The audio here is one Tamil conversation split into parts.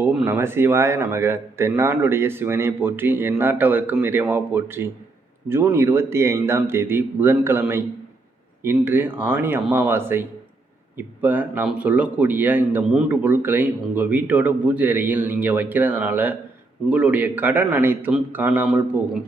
ஓம் நம சிவாய நமக. தென்னாண்டுடைய சிவனை போற்றி எந்நாட்டவர்க்கும் இறைவா போற்றி. ஜூன் இருபத்தி ஐந்தாம் தேதி புதன்கிழமை. இன்று ஆணி அமாவாசை. இப்போ நாம் சொல்லக்கூடிய இந்த மூன்று பொருட்களை உங்கள் வீட்டோட பூஜை அறையில் நீங்கள் வைக்கிறதுனால உங்களுடைய கடன் அனைத்தும் காணாமல் போகும்.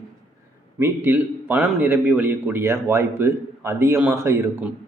வீட்டில் பணம் நிரம்பி வழியக்கூடிய வாய்ப்பு அதிகமாக இருக்கும்.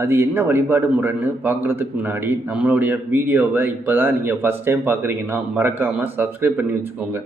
அது என்ன வழிபாடு முறைன்னு பார்க்குறதுக்கு முன்னாடி நம்மளுடைய வீடியோவை இப்போ தான் நீங்கள் ஃபஸ்ட் டைம் பார்க்குறீங்கன்னா மறக்காமல் சப்ஸ்கிரைப் பண்ணி வச்சுக்கோங்க.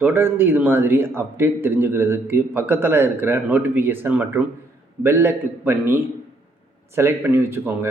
தொடர்ந்து இது மாதிரி அப்டேட் தெரிஞ்சுக்கிறதுக்கு பக்கத்தில் இருக்கிற நோட்டிஃபிகேஷன் மற்றும் பெல்லை கிளிக் பண்ணி செலக்ட் பண்ணி வச்சுக்கோங்க.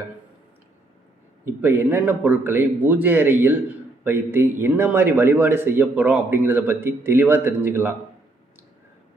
இப்போ என்னென்ன பொருட்களை பூஜை அறையில் வைத்து என்ன மாதிரி வழிபாடு செய்ய போகிறோம் அப்படிங்கிறத பற்றி தெளிவாக தெரிஞ்சுக்கலாம்.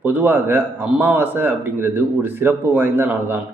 பொதுவாக அமாவாசை அப்படிங்கிறது ஒரு சிறப்பு வாய்ந்த நாள் தான்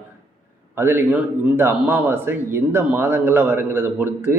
அதுலேயும் இந்த அமாவாசை எந்த மாதங்களில் வருங்கிறத பொறுத்து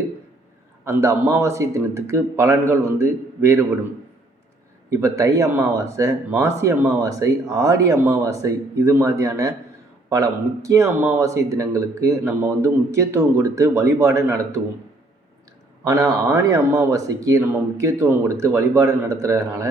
அந்த அமாவாசை தினத்துக்கு பலன்கள் வந்து வேறுபடும். இப்போ தை அமாவாசை மாசி அமாவாசை ஆடி அமாவாசை இது மாதிரியான பல முக்கிய அமாவாசை தினங்களுக்கு நம்ம வந்து முக்கியத்துவம் கொடுத்து வழிபாடு நடத்துவோம். ஆனால் ஆணி அமாவாசைக்கு நம்ம முக்கியத்துவம் கொடுத்து வழிபாடு நடத்துகிறதுனால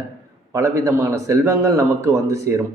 பலவிதமான செல்வங்கள் நமக்கு வந்து சேரும்.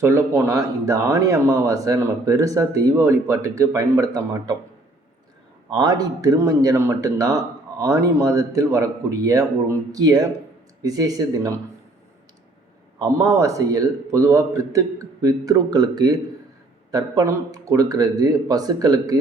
சொல்லப்போனால் இந்த ஆணி அமாவாசை நம்ம பெருசாக தெய்வ வழிபாட்டுக்கு பயன்படுத்த மாட்டோம். ஆடி திருமஞ்சனம் மட்டும்தான் ஆணி மாதத்தில் வரக்கூடிய ஒரு முக்கிய விசேஷ தினம். அமாவாசையில் பொதுவாக பித்து பித்ருக்களுக்கு தர்ப்பணம் கொடுக்கறது பசுக்களுக்கு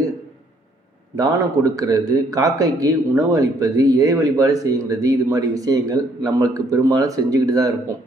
தானம் கொடுக்கறது காக்கைக்கு உணவு அளிப்பது இறை வழிபாடு செய்கிறது இது மாதிரி விஷயங்கள் நம்மளுக்கு பெரும்பாலும் செஞ்சுக்கிட்டு தான் இருப்போம்.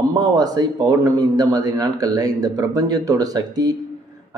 அமாவாசை பௌர்ணமி இந்த மாதிரி நாட்களில் இந்த பிரபஞ்சத்தோட சக்தி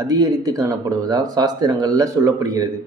அதிகரித்து காணப்படுவதால் சாஸ்திரங்களில் சொல்லப்படுகிறது.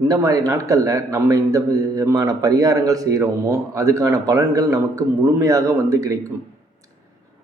இந்த மாதிரி நாட்களில் நம்ம இந்த விதமான பரிகாரங்கள் செய்கிறோமோ அதுக்கான பலன்கள் நமக்கு முழுமையாக வந்து கிடைக்கும்.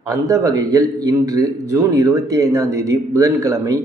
அந்த வகையில் இன்று ஜூன் இருபத்தி ஐந்தாம் தேதி புதன்கிழமை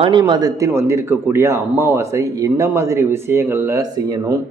ஆணி மாதத்தில் வந்திருக்கக்கூடிய அமாவாசை என்ன மாதிரி விஷயங்களில் செய்யணும்?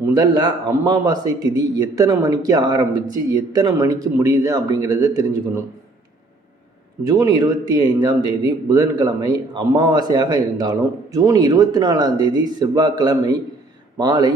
முதல்ல அமாவாசை திதி எத்தனை மணிக்கு ஆரம்பித்து எத்தனை மணிக்கு முடியுது அப்படிங்கிறத தெரிஞ்சுக்கணும். ஜூன் இருபத்தி ஐந்தாம் தேதி புதன்கிழமை அமாவாசையாக இருந்தாலும் ஜூன் இருபத்தி நாலாம் தேதி செவ்வாய்க்கிழமை மாலை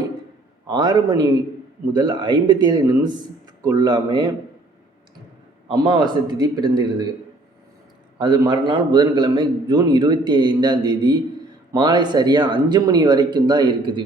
ஆறு மணி முதல் ஐம்பத்தி ஏழு நிமிஷத்துக்குள்ளாமே அமாவாசை திதி பிறந்துகிறது அது மறுநாள் புதன்கிழமை ஜூன் இருபத்தி ஐந்தாம் தேதி மாலை சரியாக அஞ்சு மணி வரைக்கும் தான் இருக்குது.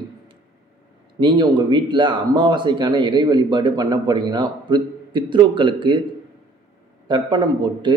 நீங்கள் உங்கள் வீட்டில் அமாவாசைக்கான இறை வழிபாடு பண்ண போகிறீங்கன்னா பித் பித்ருக்களுக்கு தர்ப்பணம் போட்டு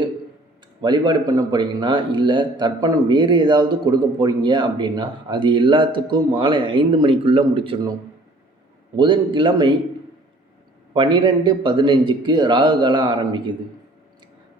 வழிபாடு பண்ண போகிறீங்கன்னா இல்லை தர்ப்பணம் வேறு ஏதாவது கொடுக்க போகிறீங்க அப்படின்னா அது எல்லாத்துக்கும் மாலை ஐந்து மணிக்குள்ளே முடிச்சிடணும். புதன்கிழமை பன்னிரெண்டு பதினஞ்சுக்கு ராகு காலம் ஆரம்பிக்குது.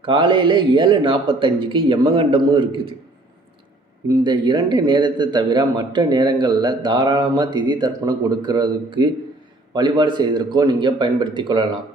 காலையில் ஏழு நாற்பத்தஞ்சுக்கு யமகண்டமும் இருக்குது. இந்த இரண்டு நேரத்தை தவிர மற்ற நேரங்களில் தாராளமாக திதி தர்ப்பணம் கொடுக்கறதுக்கு வழிபாடு செய்வதற்கோ நீங்கள் பயன்படுத்தி கொள்ளலாம்.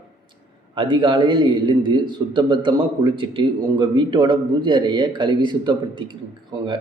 அதிகாலையில் எழுந்து சுத்தபத்தமாக குளிச்சுட்டு உங்கள் வீட்டோட பூஜை அறையை கழுவி சுத்தப்படுத்திக்கோங்க.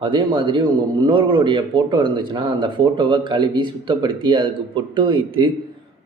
அதே மாதிரி உங்கள் முன்னோர்களுடைய ஃபோட்டோ இருந்துச்சுன்னா அந்த ஃபோட்டோவை கழுவி சுத்தப்படுத்தி அதுக்கு பொட்டு வைத்து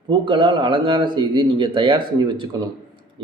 பூக்களால் அலங்காரம் செய்து நீங்கள் தயார் செஞ்சு வச்சுக்கணும்.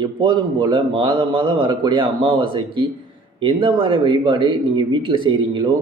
எப்போதும் போல் மாதம் மாதம் வரக்கூடிய அமாவாசைக்கு எந்த மாதிரி வழிபாடு நீங்கள் வீட்டில் செய்கிறீங்களோ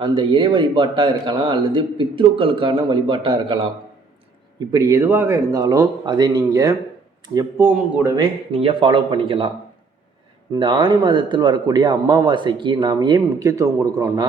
அந்த இறை வழிபாட்டாக இருக்கலாம் அல்லது பித்ருக்களுக்கான வழிபாட்டாக இருக்கலாம். இப்படி எதுவாக இருந்தாலும் அதை நீங்கள் எப்பவும் கூடவே நீங்கள் ஃபாலோ பண்ணிக்கலாம். இந்த ஆணி மாதத்தில் வரக்கூடிய அமாவாசைக்கு நாம் ஏன் முக்கியத்துவம் கொடுக்குறோன்னா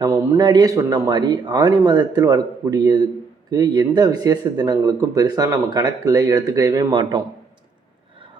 நம்ம முன்னாடியே சொன்ன மாதிரி ஆணி மாதத்தில் வரக்கூடியதுக்கு எந்த விசேஷ தினங்களுக்கும் பெருசாக நம்ம கணக்கில் எடுத்துக்கவே மாட்டோம்.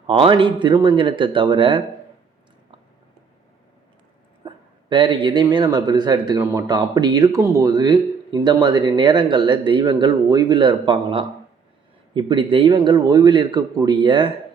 ஆணி திருமஞ்சனத்தை தவிர வேறு எதையுமே நம்ம பெருசாக எடுத்துக்க மாட்டோம். அப்படி இருக்கும்போது இந்த மாதிரி நேரங்களில் தெய்வங்கள் ஓய்வில் இருப்பாங்களாம் இப்படி தெய்வங்கள் ஓய்வில் இருக்கக்கூடிய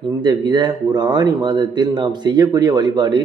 இந்த வித ஒரு ஆணி மாதத்தில் நாம் செய்யக்கூடிய வழிபாடு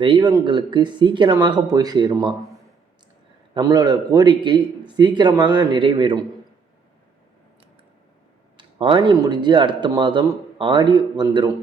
தெய்வங்களுக்கு சீக்கிரமாக போய் சேருமா? நம்மளோட கோரிக்கை சீக்கிரமாக நிறைவேறும். ஆணி முடிஞ்சு அடுத்த மாதம் ஆடி வந்துடும்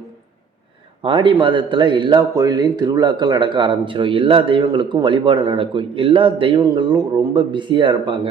ஆடி மாதத்தில் எல்லா கோயில்லையும் திருவிழாக்கள் நடக்க ஆரம்பிச்சிடும் எல்லா தெய்வங்களுக்கும் வழிபாடு நடக்கும். எல்லா தெய்வங்களும் ரொம்ப பிஸியாக இருப்பாங்க.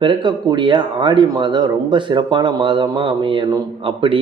பிறக்கக்கூடிய ஆடி மாதம் ரொம்ப சிறப்பான மாதமாக அமையணும். அப்படி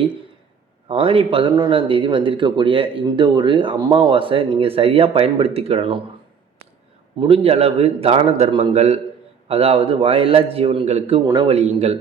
ஆணி பதினொன்றாம் தேதி வந்திருக்கக்கூடிய இந்த ஒரு அமாவாசை நீங்கள் சரியாக பயன்படுத்திக்கிடணும். முடிஞ்ச அளவு தான தர்மங்கள் அதாவது வாயில்லா ஜீவன்களுக்கு உணவளியுங்கள்.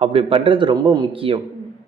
அப்படி பண்ணுறது ரொம்ப முக்கியம்.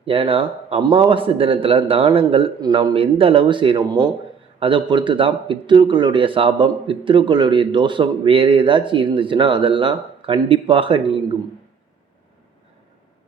ஏன்னா அமாவாசை தினத்தில் தானங்கள் நாம் எந்த அளவு செய்கிறோமோ அதை பொறுத்து தான் பித்ருக்களுடைய சாபம் பித்ருக்களுடைய தோஷம் வேறு ஏதாச்சும் இருந்துச்சுன்னா அதெல்லாம் கண்டிப்பாக நீங்கும்.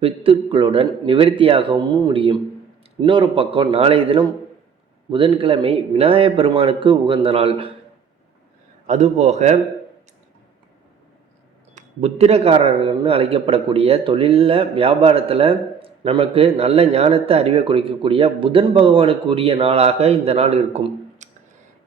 பித்துக்களுடன் நிவர்த்தியாகவும் முடியும். இன்னொரு பக்கம் நாளைய தினம் புதன்கிழமை விநாயகப் பெருமானுக்கு உகந்த நாள். அதுபோக புத்திரக்காரர்கள்னு அழைக்கப்படக்கூடிய தொழிலில் வியாபாரத்தில் நமக்கு நல்ல ஞானத்தை அறிவை கொடுக்கக்கூடிய புதன் பகவானுக்கு உரிய நாளாக இந்த நாள் இருக்கும்.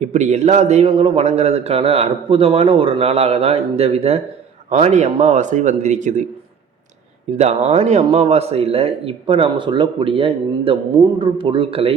இப்படி எல்லா தெய்வங்களும் வணங்குறதுக்கான அற்புதமான ஒரு நாளாக தான் இந்த வித ஆணி அமாவாசை வந்திருக்குது. இந்த ஆணி அமாவாசையில் இப்போ நாம் சொல்லக்கூடிய இந்த மூன்று பொருட்களை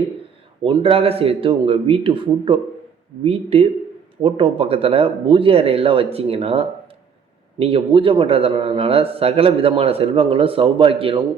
ஒன்றாக சேர்த்து உங்கள் வீட்டு ஃபோட்டோ வீட்டு ஃபோட்டோ பக்கத்தில் பூஜை அறையில் வச்சிங்கன்னா நீங்கள் பூஜை பண்ணுறதுனால சகல விதமான செல்வங்களும் சௌபாக்கியங்களும்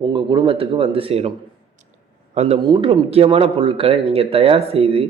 உங்கள் குடும்பத்துக்கு வந்து சேரும். அந்த மூன்று முக்கியமான பொருட்களை நீங்கள் தயார் செய்து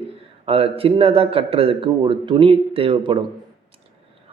அதை சின்னதாக கட்டுறதுக்கு ஒரு துணி தேவைப்படும்.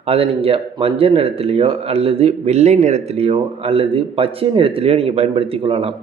அதை நீங்கள் மஞ்சள் நிறத்துலேயோ அல்லது வெள்ளை நிறத்துலேயோ அல்லது பச்சை நிறத்துலேயோ நீங்கள் பயன்படுத்தி கொள்ளலாம்.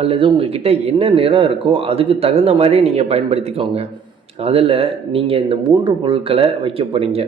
அல்லது உங்ககிட்ட என்ன நிறம் இருக்கோ அதுக்கு தகுந்த மாதிரி நீங்கள் பயன்படுத்திக்கோங்க. அதில் நீங்கள் இந்த மூன்று பொருட்களை வைக்க போகிறீங்க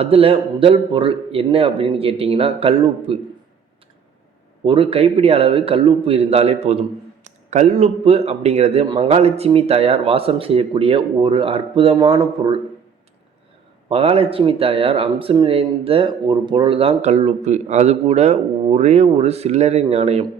அதில் முதல் பொருள் என்ன அப்படின்னு கேட்டிங்கன்னா கல்லுப்பு ஒரு கைப்பிடி அளவு கல்லுப்பு இருந்தாலே போதும். கல்லுப்பு அப்படிங்கிறது மகாலட்சுமி தாயார் வாசம் செய்யக்கூடிய ஒரு அற்புதமான பொருள். மகாலட்சுமி தாயார் அம்சம் நிறைந்த ஒரு பொருள் தான் கல்லுப்பு. அது கூட ஒரே ஒரு சில்லறை நாணயம்.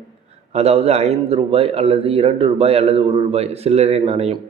அதாவது ஐந்து ரூபாய் அல்லது இரண்டு ரூபாய் அல்லது ஒரு ரூபாய் சில்லறை நாணயம்.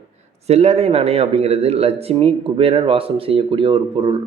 சில்லறை நாணயம் அப்படிங்கிறது லட்சுமி குபேரர் வாசம் செய்யக்கூடிய ஒரு பொருள்.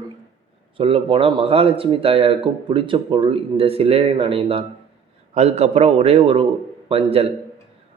சொல்லப்போனால் மகாலட்சுமி தாயாருக்கும் பிடிச்ச பொருள் இந்த சில்லறை நாணயம் தான் அதுக்கப்புறம் ஒரே ஒரு மஞ்சள்.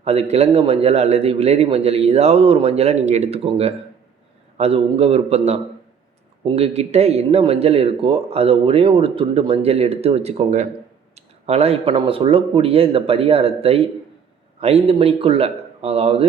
அது கிழங்கு மஞ்சள் அல்லது விலேரி மஞ்சள் ஏதாவது ஒரு மஞ்சளை நீங்கள் எடுத்துக்கோங்க. அது உங்கள் விருப்பம்தான். உங்ககிட்ட என்ன மஞ்சள் இருக்கோ அதை ஒரே ஒரு துண்டு மஞ்சள் எடுத்து வச்சுக்கோங்க. ஆனால் இப்போ நம்ம சொல்லக்கூடிய இந்த பரிகாரத்தை ஐந்து மணிக்குள்ள அதாவது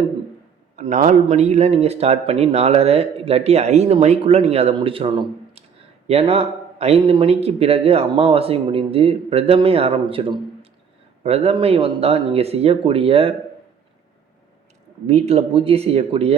நாலு மணியில் நீங்கள் ஸ்டார்ட் பண்ணி நாலரை இல்லாட்டி ஐந்து மணிக்குள்ளே நீங்கள் அதை முடிச்சிடணும். ஏன்னா ஐந்து மணிக்கு பிறகு அமாவாசை முடிந்து பிரதமை ஆரம்பிச்சிடும். பிரதமை வந்தால் நீங்கள் செய்யக்கூடிய வீட்டில் பூஜை செய்யக்கூடிய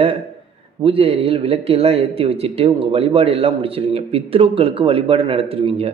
பூஜை அறையில் விளக்கெல்லாம் ஏற்றி வச்சுட்டு உங்கள் வழிபாடு எல்லாம் முடிச்சிடுவீங்க பித்ருக்களுக்கு வழிபாடு நடத்திடுவீங்க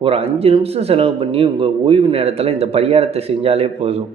ஒரு அஞ்சு நிமிஷம் செலவு பண்ணி உங்கள் ஓய்வு நேரத்தில் இந்த பரிகாரத்தை செஞ்சாலே போதும்.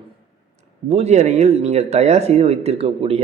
பூஜை அறையில் நீங்கள் தயார் செய்து வைத்திருக்கக்கூடிய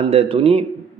அந்த துணி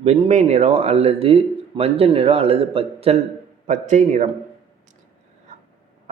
வெண்மை நிறம் அல்லது மஞ்சள் நிறம் அல்லது பச்சல் பச்சை நிறம்.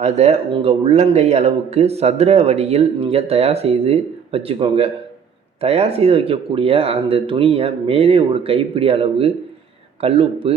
அதை உங்கள் உள்ளங்கை அளவுக்கு சதுர வடியில் நீங்கள் தயார் செய்து வச்சுக்கோங்க. தயார் செய்து வைக்கக்கூடிய அந்த துணியை மேலே ஒரு கைப்பிடி அளவு கல்லுப்பு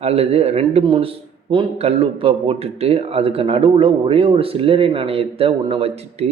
அல்லது ரெண்டு மூணு ஸ்பூன் கல்லுப்பை போட்டுட்டு அதுக்கு நடுவில் ஒரே ஒரு சில்லறை நாணயத்தை ஒன்று வச்சுட்டு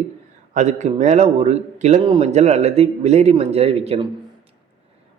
அதுக்கு மேலே ஒரு கிழங்கு மஞ்சள் அல்லது விலேரி மஞ்சளை வைக்கணும்.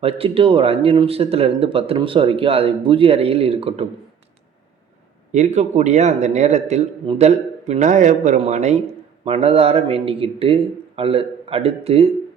வச்சுட்டு ஒரு அஞ்சு நிமிஷத்துலேருந்து பத்து நிமிஷம் வரைக்கும் அது பூஜை அறையில் இருக்கட்டும். இருக்கக்கூடிய அந்த நேரத்தில் முதல் விநாயகப் பெருமானை மனதார வேண்டிக்கிட்டு அல்ல அடுத்து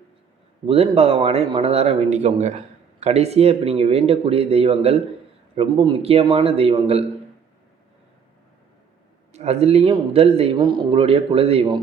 புதன் பகவானை மனதார வேண்டிக்கோங்க. கடைசியாக இப்போ நீங்கள் வேண்டக்கூடிய தெய்வங்கள் ரொம்ப முக்கியமான தெய்வங்கள். அதுலேயும் முதல் தெய்வம் உங்களுடைய குலதெய்வம்.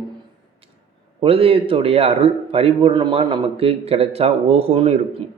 குலதெய்வத்துடைய அருள் பரிபூர்ணமாக நமக்கு கிடைச்சா ஓஹோன்னு இருக்கும்.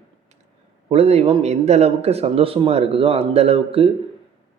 குலதெய்வம் எந்த அளவுக்கு சந்தோஷமாக இருக்குதோ அந்த அளவுக்கு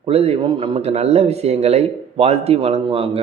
குலதெய்வம் நமக்கு நல்ல விஷயங்களை வாழ்த்தி வழங்குவாங்க.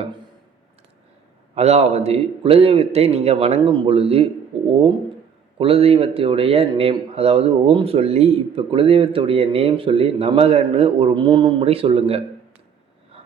அதாவது குலதெய்வத்தை நீங்கள் வணங்கும் பொழுது ஓம் குலதெய்வத்தையுடைய நேம் அதாவது ஓம் சொல்லி இப்போ குலதெய்வத்துடைய நேம் சொல்லி நமகன்னு ஒரு மூணு முறை சொல்லுங்கள்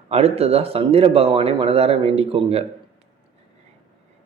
அடுத்ததாக சந்திர பகவானை மனதார வேண்டிக்கோங்க.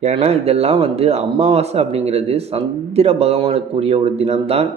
ஏன்னா இதெல்லாம் வந்து அமாவாசை அப்படிங்கிறது சந்திர பகவானுக்குரிய ஒரு தினம்தான்.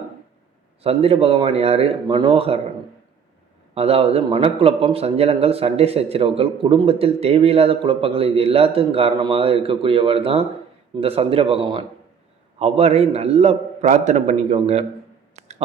சந்திர பகவான் யார்? மனோகரன். அதாவது மனக்குழப்பம் சஞ்சலங்கள் சண்டை சச்சரவுகள் குடும்பத்தில் தேவையில்லாத குழப்பங்கள் இது எல்லாத்துக்கும் காரணமாக இருக்கக்கூடியவர் தான் இந்த சந்திர பகவான். அவரை நல்லா பிரார்த்தனை பண்ணிக்கோங்க.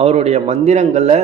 அவருடைய மந்திரங்களை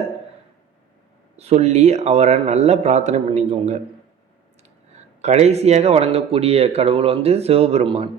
சொல்லி அவரை நல்லா பிரார்த்தனை பண்ணிக்கோங்க. கடைசியாக வணங்கக்கூடிய கடவுள் வந்து சிவபெருமான்.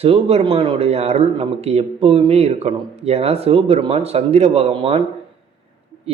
சிவபெருமானுடைய அருள் நமக்கு எப்போவுமே இருக்கணும். ஏன்னா சிவபெருமான் சந்திர பகவான்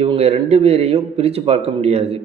இவங்க ரெண்டு பேரையும் பிரித்து பார்க்க முடியாது.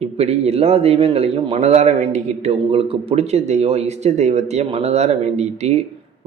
இப்படி எல்லா தெய்வங்களையும் மனதார வேண்டிக்கிட்டு உங்களுக்கு பிடிச்ச தெய்வம் இஷ்ட தெய்வத்தையே மனதார வேண்டிக்கிட்டு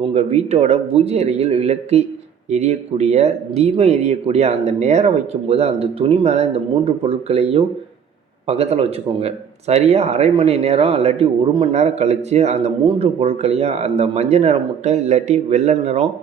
உங்கள் வீட்டோட பூஜை அறையில் விளக்கு எரியக்கூடிய தீபம் எரியக்கூடிய அந்த நேரம் வைக்கும்போது அந்த துணி மேலே இந்த மூன்று பொருட்களையும் பக்கத்தில் வச்சுக்கோங்க. சரியாக அரை மணி நேரம் இல்லாட்டி ஒரு மணி நேரம் கழித்து அந்த மூன்று பொருட்களையும் அந்த மஞ்சள் நிறம் முட்டை இல்லாட்டி வெள்ளை நிறம்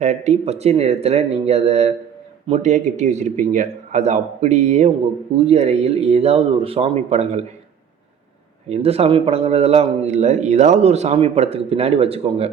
இல்லாட்டி பச்சை நிறத்தில் நீங்கள் அதை மூட்டையாக கட்டி வச்சுருப்பீங்க. அது அப்படியே உங்கள் பூஜை அறையில் ஏதாவது ஒரு சாமி படங்கள். எந்த சாமி படங்கிறதெல்லாம் இல்லை. ஏதாவது ஒரு சாமி படத்துக்கு பின்னாடி வச்சுக்கோங்க.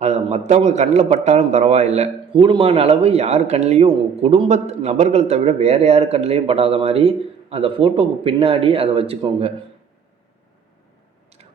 அதை மற்றவங்க கண்ணில் பட்டாலும் பரவாயில்லை. கூடுமான அளவு யார் கண்ணிலையும் உங்கள் குடும்ப நபர்கள் தவிர வேறு யார் கண்ணிலையும் படாத மாதிரி அந்த ஃபோட்டோவுக்கு பின்னாடி அதை வச்சுக்கோங்க.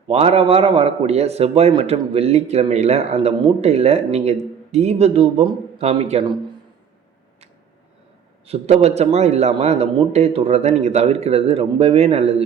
வார வாரம் வரக்கூடிய செவ்வாய் மற்றும் வெள்ளிக்கிழமையில் அந்த மூட்டையில் நீங்கள் தீப தூபம் காமிக்கணும். சுத்தபட்சமாக இல்லாமல் அந்த மூட்டையை தொடுறதை நீங்கள் தவிர்க்கிறது ரொம்பவே நல்லது.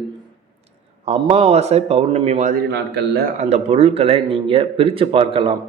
அமாவாசை பௌர்ணமி மாதிரி நாட்களில் அந்த பொருட்களை நீங்கள் பிரித்து பார்க்கலாம்.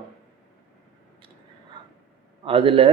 அதில்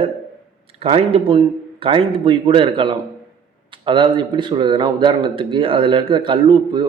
காய்ந்து போய் காய்ந்து போய் கூட இருக்கலாம். அதாவது எப்படி சொல்கிறதுனா உதாரணத்துக்கு அதில் இருக்கிற கல்லூப்பு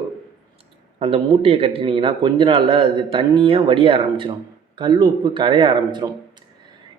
அந்த மூட்டையை கட்டினீங்கன்னா கொஞ்ச நாளில் அது தண்ணியாக வடிய ஆரம்பிச்சிடும் உப்பு கரைய ஆரம்பிச்சிடும்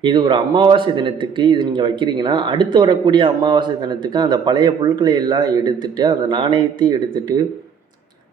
இது ஒரு அமாவாசை தினத்துக்கு இது நீங்கள் வைக்கிறீங்கன்னா அடுத்து வரக்கூடிய அமாவாசை தினத்துக்கு அந்த பழைய பொருட்களை எல்லாம் எடுத்துட்டு அந்த நாணயத்தை எடுத்துட்டு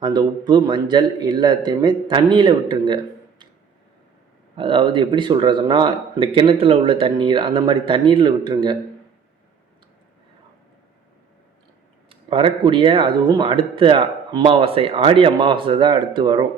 அந்த உப்பு மஞ்சள் எல்லாத்தையுமே தண்ணியில் விட்டுருங்க. அதாவது எப்படி சொல்கிறதுனா அந்த கிணத்துல உள்ள தண்ணீர் அந்த மாதிரி தண்ணீரில் விட்டுருங்க. வரக்கூடிய அதுவும் அடுத்த அமாவாசை ஆடி அமாவாசை தான் அடுத்து வரும்.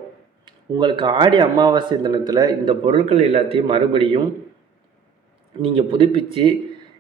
உங்களுக்கு ஆடி அமாவாசை தினத்தில் இந்த பொருட்கள் எல்லாத்தையும் மறுபடியும் நீங்கள் புதுப்பித்து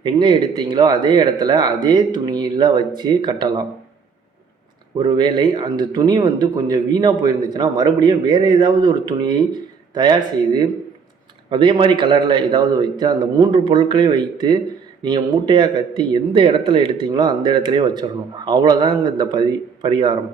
எங்கே எடுத்தீங்களோ அதே இடத்துல அதே துணியில் வச்சு கட்டலாம். ஒருவேளை அந்த துணி வந்து கொஞ்சம் வீணாக போயிருந்துச்சுன்னா மறுபடியும் வேறு ஏதாவது ஒரு துணியை தயார் செய்து அதே மாதிரி கலரில் ஏதாவது வைத்து அந்த மூன்று பொருட்களையும் வைத்து நீங்கள் மூட்டையாக கத்தி எந்த இடத்துல எடுத்தீங்களோ அந்த இடத்துலையே வச்சிடணும். அவ்வளோதாங்க இந்த பரி பரிகாரம்.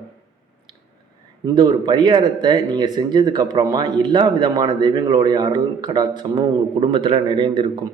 இந்த ஒரு பரிகாரத்தை நீங்கள் செஞ்சதுக்கப்புறமா எல்லா விதமான தெய்வங்களுடைய அருள் கடாட்சமும் உங்கள் குடும்பத்தில் நிறைந்திருக்கும்.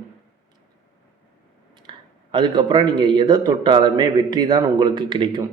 அதுக்கப்புறம் நீங்கள் எதை தொட்டாலுமே வெற்றி தான் உங்களுக்கு கிடைக்கும்.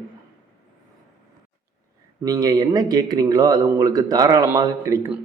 நீங்கள் என்ன கேட்குறீங்களோ அது உங்களுக்கு தாராளமாக கிடைக்கும்.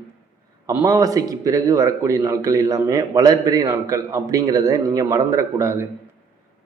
அமாவாசைக்கு பிறகு வரக்கூடிய நாட்கள் எல்லாமே வளர்பிறை நாட்கள் அப்படிங்கிறத நீங்கள் மறந்துடக்கூடாது.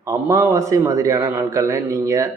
அமாவாசை மாதிரியான நாட்களில் நீங்கள்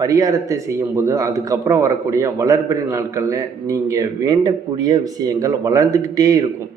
பரிகாரத்தை செய்யும்போது அதுக்கப்புறம் வரக்கூடிய வளர்பிறை நாட்களில் நீங்கள் வேண்டக்கூடிய விஷயங்கள் வளர்ந்துக்கிட்டே இருக்கும்.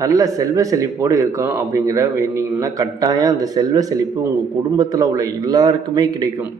நல்ல செல்வ செழிப்போடு இருக்கும் அப்படிங்கிற வேண்டிங்கன்னா கட்டாயம் அந்த செல்வ செழிப்பு உங்கள் குடும்பத்தில் உள்ள எல்லாருக்குமே கிடைக்கும்.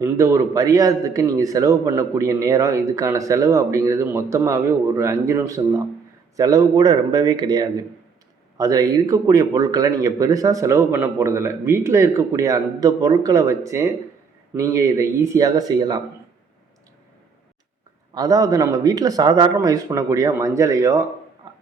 இந்த ஒரு பரிகாரத்துக்கு நீங்கள் செலவு பண்ணக்கூடிய நேரம் இதுக்கான செலவு அப்படிங்கிறது மொத்தமாகவே ஒரு அஞ்சு நிமிஷம்தான் செலவு கூட ரொம்பவே கிடையாது. அதில் இருக்கக்கூடிய பொருட்களை நீங்கள் பெருசாக செலவு பண்ண போகிறதில்ல வீட்டில் இருக்கக்கூடிய அந்த பொருட்களை வச்சு நீங்கள் இதை ஈஸியாக செய்யலாம். அதாவது நம்ம வீட்டில் சாதாரணமாக யூஸ் பண்ணக்கூடிய மஞ்சளையோ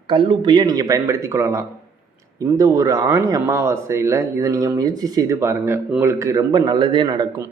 கல்லுப்பையை நீங்கள் பயன்படுத்தி கொள்ளலாம். இந்த ஒரு ஆணி அமாவாசையில் இதை நீங்கள் முயற்சி செய்து பாருங்கள் உங்களுக்கு ரொம்ப நல்லதே நடக்கும்.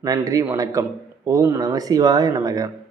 நன்றி வணக்கம். ஓம் நம சிவாய நமக.